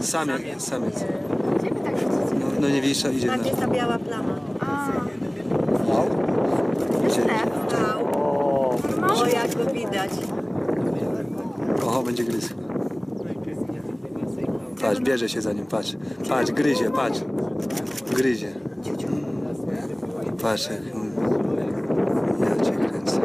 Samiec, samiec. Gdzie wy tak widzicie? No, no nie widzisz, co idzie na... Tak jest ta biała plama. A, Idzie. O, jak go widać. Oho, będzie gryzł. Patrz, bierze się za nim, patrz. Patrz, gryzie, patrz. Gryzie. Patrz jak... Ja cię kręcę.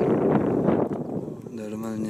Normalnie.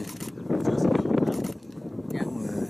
Ojej.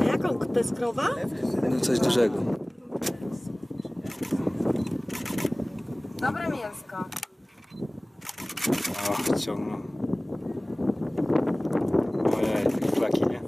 A jaką? To jest krowa? No coś dużego. dobre mięsko. O, ciągną. Ojej, flaki, nie?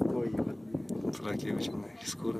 Flaki wyciągnę ich skórę.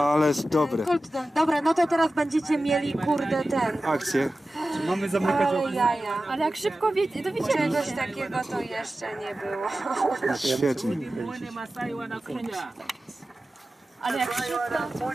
Ale jest dobre. Kurde, dobra, no to teraz będziecie mieli, kurde, ten. Akcje. Ale jaja. Ale jak szybko wie, dowiedzieli Czegoś się. takiego to jeszcze nie było. Świetnie. Ale jak szybko.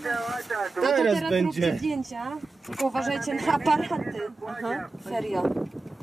No to teraz róbcie zdjęcia, tylko uważajcie na aparaty. Aha. Serio.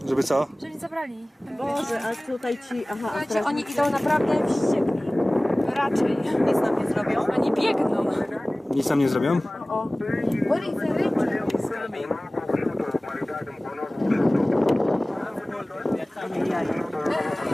Żeby co? Jeżeli zabrali. Boże, a tutaj ci... Aha, a Słuchajcie, teraz oni idą naprawdę wściekli. Raczej. nic nam nie zrobią? Oni biegną. Nic tam nie zrobią?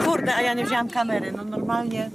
Kurde, a ja nie wzięłam kamery. No normalnie...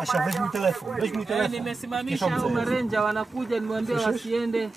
Asia, weź mi telefon, weź mi Eh, telefon. nimesimamisha hao marenja wanakuja, niwaambie wasiende.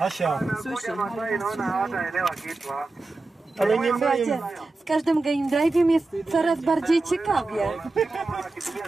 Asia, Słyszę. Ale nie Słuchajcie, mają... z każdym game drive'iem jest coraz bardziej ciekawie.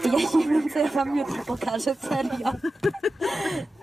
Ja nie wiem, co ja wam jutro pokażę, serio.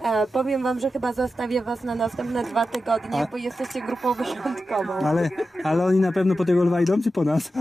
E, powiem wam, że chyba zostawię was na następne dwa tygodnie, bo jesteście grupą wyjątkową. Ale, ale oni na pewno po tego lwa idą, czy po nas?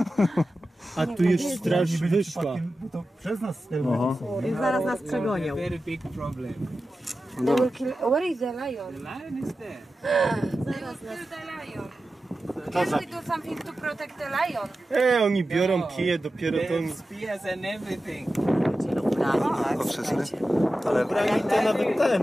A tu już straż wyszła. To przez nas. I zaraz nas przegonią. Very big problem. They will kill... Where is the lion? Lion is there. They will Can we do something to protect the lion? E, oni biorą kije dopiero They to... spears and everything. O, wszyscy. Ale Brali to nawet ten.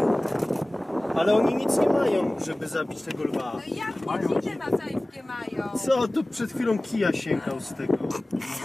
Ale oni nic nie mają, żeby zabić tego lwa. No jak na sajfkie mają? Co, tu przed chwilą kija sięgał z tego.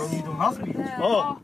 Oni do nas O!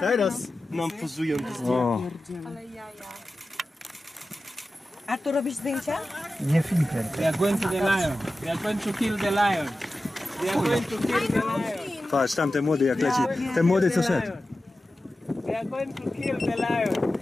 Teraz nam pozują do zdjęcia. o, Ale jaja. A tu robisz zdjęcia? We are going to the lion. We are going to kill the lion. We are going to kill the lion. patrz, tam ten młody jak leci. Ten młody co szedł. We are going to kill the lion.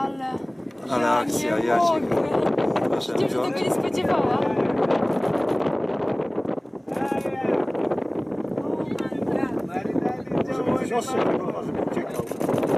Ale... Ale akcja, ja cię... Proszę, Gdzie się tego nie spodziewała?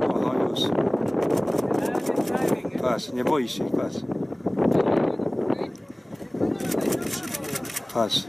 Oho, już. Patrz, nie boisz się ich, patrz. Patrz.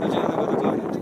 Na tego dogonić.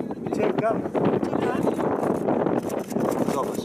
Zobacz.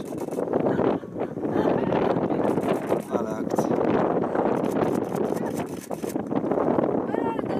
Ale akcja.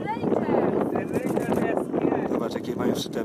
Rangers? Zobacz jakie mają jeszcze te...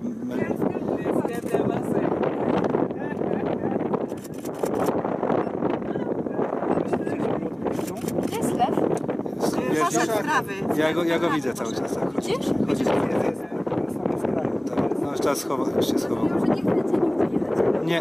Jest lew? Trawy. Ja go, ja go widzę cały czas. Tak. Chodzi, chodzi. Tak. No już teraz schowa, już się schował. Może nie chcecie nigdzie jechać. Nie,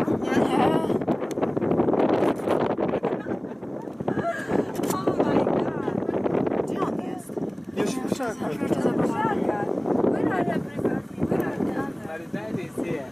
Gdzie on jest? Już w krzakach. Proszę zobaczyć. Where are everybody? Where are the others? My dad is here.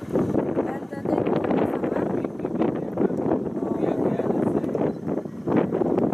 And uh, they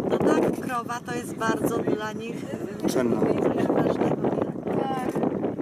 No tak, krowa to jest bardzo dla nich cenna. coś ważnego.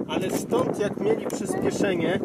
Ale stąd jak mieli przyspieszenie,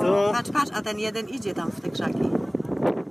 to... Patrz, patrz, a ten jeden idzie tam w te krzaki.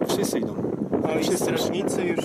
Wszyscy idą. A i strażnicy już...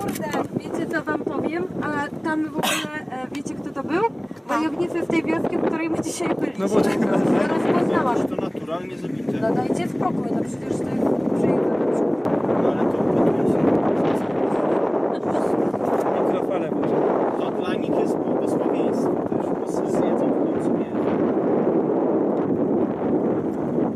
Kurde, wiecie co wam powiem? A tam w ogóle, e, wiecie kto to był? Wojownicy z tej wioski, w której my dzisiaj byliśmy. No bo tak Rozpoznałam. To naturalnie zabite. No dajcie spokój, no przecież to jest